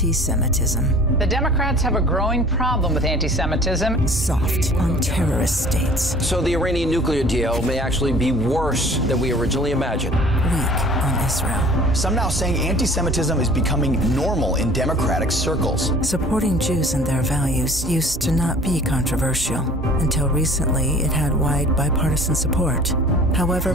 anti Semitism. The Democrats have a growing problem with anti Semitism. Soft on terrorist states. So the Iranian nuclear deal may actually be worse than we originally imagined. Weak on Israel. Some now saying anti Semitism is becoming normal in Democratic circles. Supporting Jews and their values used to not be controversial. Until recently, it had wide bipartisan support. However,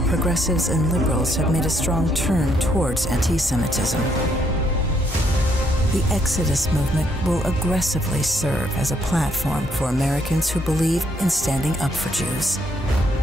progressives and liberals have made a strong turn towards anti Semitism. The Exodus movement will aggressively serve as a platform for Americans who believe in standing up for Jews.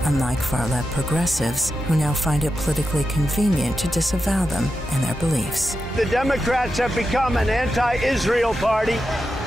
Unlike far left progressives, who now find it politically convenient to disavow them and their beliefs. The Democrats have become an anti Israel party,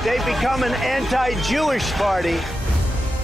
they've become an anti Jewish party.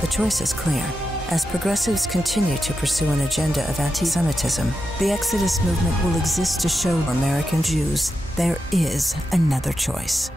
The choice is clear. As progressives continue to pursue an agenda of anti Semitism, the Exodus movement will exist to show American Jews there is another choice.